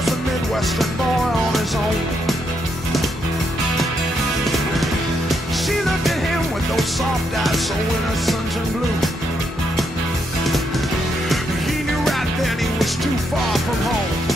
was a Midwestern boy on his own. She looked at him with those soft eyes so innocent and blue. He knew right then he was too far from home.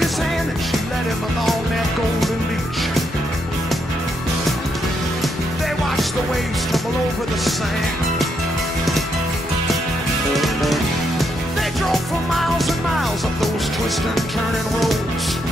His hand and she led him along that golden beach. They watched the waves tumble over the sand. They drove for miles and miles up those twisting turning roads.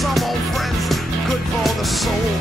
Some old friends, good for the soul.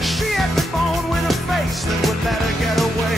She had been born with a face that would let her get away.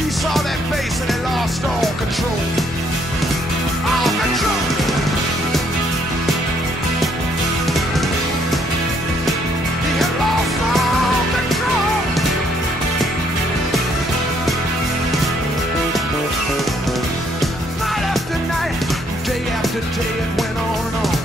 He saw that face and he lost day after day, it went on and on.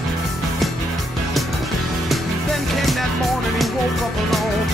Then came that morning, he woke up alone.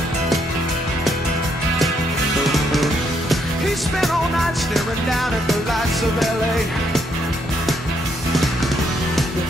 He spent all night staring down at the lights of LA.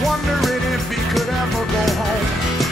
Wondering if he could ever go home.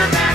A passion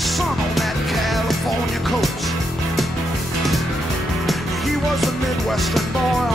sun on that California coast. He was a Midwestern boy